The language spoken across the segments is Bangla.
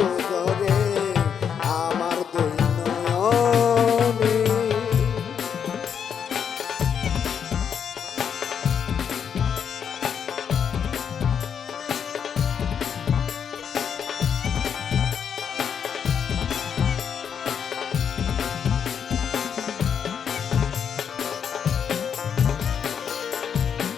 Jesus, oh, yeah.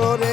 por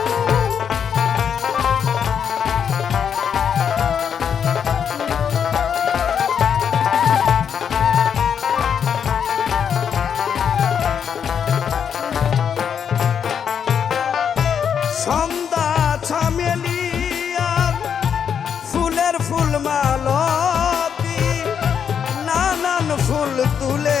ফুল তুলে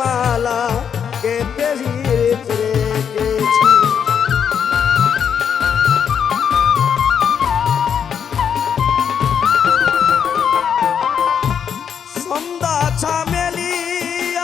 মালা কেটে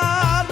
আর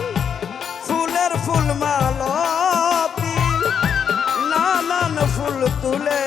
ফুলের ফুল মালতি নানান ফুল তুলে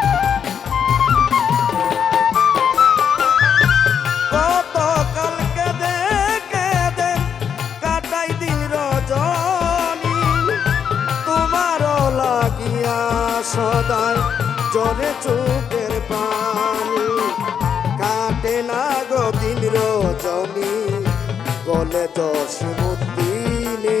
বলে জসিমুদ্দিনে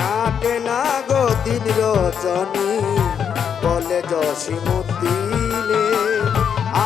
কাটে না গো দিন রজনী বলে জসিমুদ্দিনে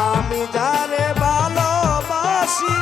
আমি যারে ভালোবাসি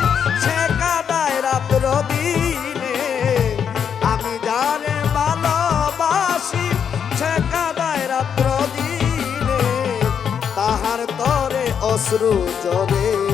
অশ্রু জরে